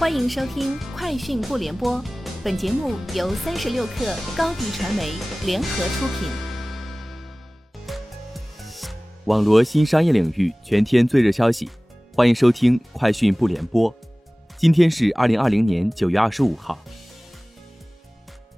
欢迎收听《快讯不联播》，本节目由三十六克高低传媒联合出品。网罗新商业领域全天最热消息，欢迎收听《快讯不联播》。今天是二零二零年九月二十五号。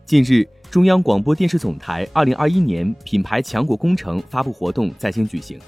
近日，中央广播电视总台二零二一年品牌强国工程发布活动在京举行。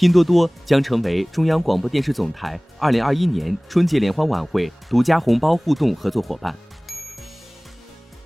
拼多多将成为中央广播电视总台二零二一年春节联欢晚会独家红包互动合作伙伴。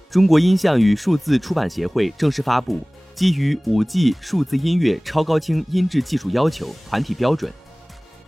中国音像与数字出版协会正式发布基于五 G 数字音乐超高清音质技术要求团体标准，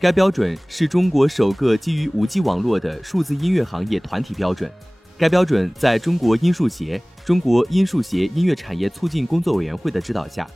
该标准是中国首个基于五 G 网络的数字音乐行业团体标准。该标准在中国音数协、中国音数协音乐产业促进工作委员会的指导下。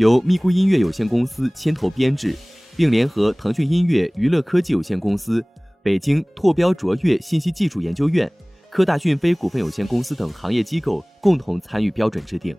由咪咕音乐有限公司牵头编制，并联合腾讯音乐娱乐科技有限公司、北京拓标卓越信息技术研究院、科大讯飞股份有限公司等行业机构共同参与标准制定。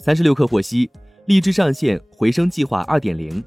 三十六氪获悉，荔枝上线回声计划二点零。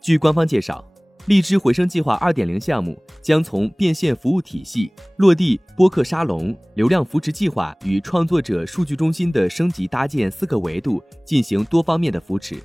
据官方介绍。荔枝回声计划二点零项目将从变现服务体系落地播客沙龙、流量扶持计划与创作者数据中心的升级搭建四个维度进行多方面的扶持。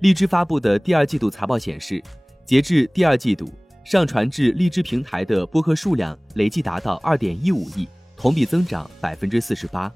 荔枝发布的第二季度财报显示，截至第二季度，上传至荔枝平台的播客数量累计达到二点一五亿，同比增长百分之四十八。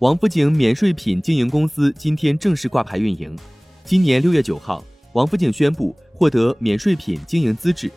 王府井免税品经营公司今天正式挂牌运营，今年六月九号。王府井宣布获得免税品经营资质。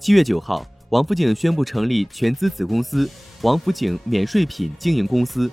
七月九号，王府井宣布成立全资子公司——王府井免税品经营公司。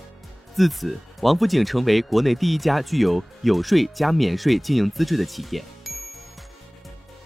自此，王府井成为国内第一家具有有税加免税经营资质的企业。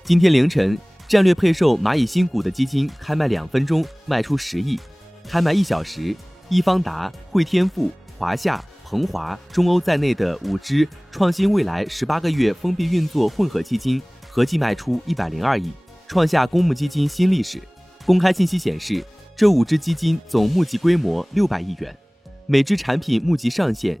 今天凌晨，战略配售蚂蚁新股的基金开卖两分钟卖出十亿，开卖一小时，易方达、汇添富、华夏。鹏华、中欧在内的五只创新未来十八个月封闭运作混合基金合计卖出一百零二亿，创下公募基金新历史。公开信息显示，这五只基金总募集规模六百亿元，每只产品募集上限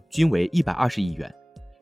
均为一百二十亿元，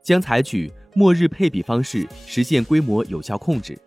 将采取末日配比方式实现规模有效控制。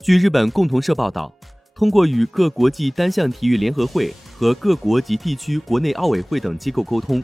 据日本共同社报道。通过与各国际单项体育联合会和各国及地区国内奥委会等机构沟通，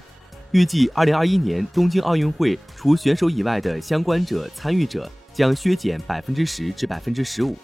预计2021年东京奥运会除选手以外的相关者参与者将削减百分之十至百分之十五，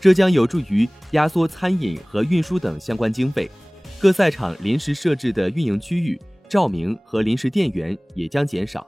这将有助于压缩餐饮和运输等相关经费。各赛场临时设置的运营区域、照明和临时电源也将减少。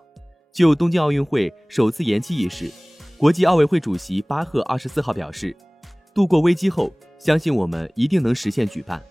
就东京奥运会首次延期一事，国际奥委会主席巴赫二十四号表示。度过危机后，相信我们一定能实现举办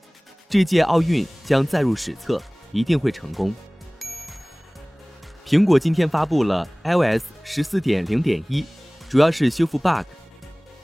这届奥运，将载入史册，一定会成功。苹果今天发布了 iOS 十四点零点一，主要是修复 bug。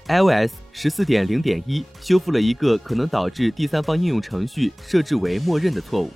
iOS 十四点零点一修复了一个可能导致第三方应用程序设置为默认的错误，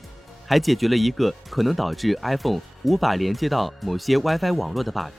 还解决了一个可能导致 iPhone 无法连接到某些 WiFi 网络的 bug。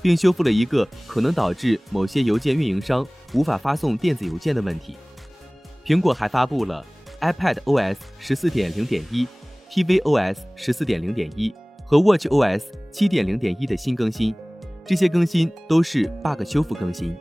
并修复了一个可能导致某些邮件运营商无法发送电子邮件的问题。苹果还发布了 iPad OS 十四点零点一、tvOS 十四点零点一和 watchOS 七点零点一的新更新，这些更新都是 bug 修复更新。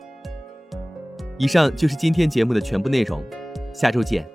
以上就是今天节目的全部内容，下周见。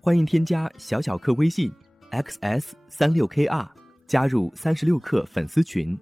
欢迎添加小小客微信 xs 三六 kr。加入三十六氪粉丝群，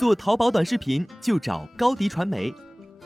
做淘宝短视频就找高迪传媒，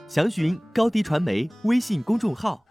详询高迪传媒微信公众号。